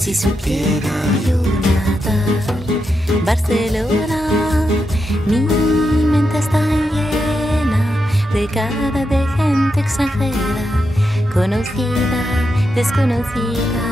si supiera yo nadar. Barcelona, mi mente está llena de cara de gente extranjera, conocida, desconocida.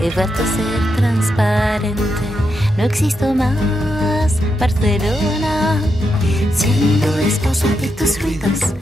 He vuelto a ser transparente, no existo más. Barcelona, siendo esposa de tus ruidos,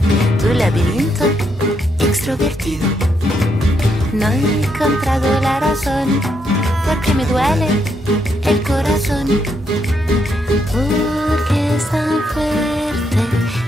he encontrado la razón, porque me duele el corazón, porque es tan fuerte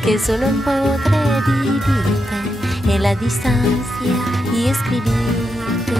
que solo podré vivirte en la distancia y escribirte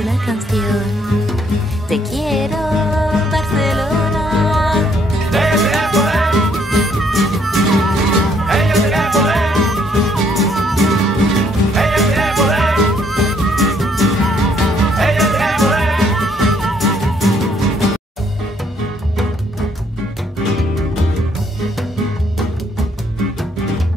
una canción. Te quiero,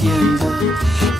vivir mintiendo.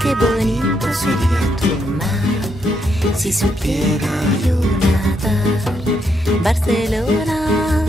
Qué bonito sería tu mar si supiera yo nadar. Barcelona,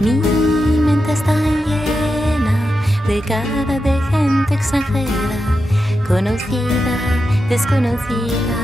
mi mente está llena de cara de gente extranjera, conocida, desconocida.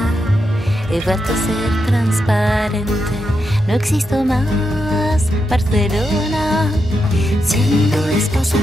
He vuelto a ser transparente, no existo más. Barcelona, siendo esposa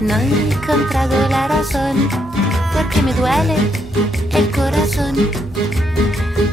No he encontrado la razón, porque me duele el corazón,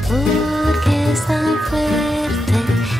porque es tan fuerte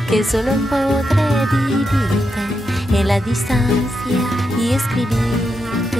que solo podré vivirte en la distancia y escribirte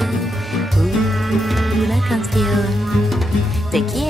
una canción. Te quiero.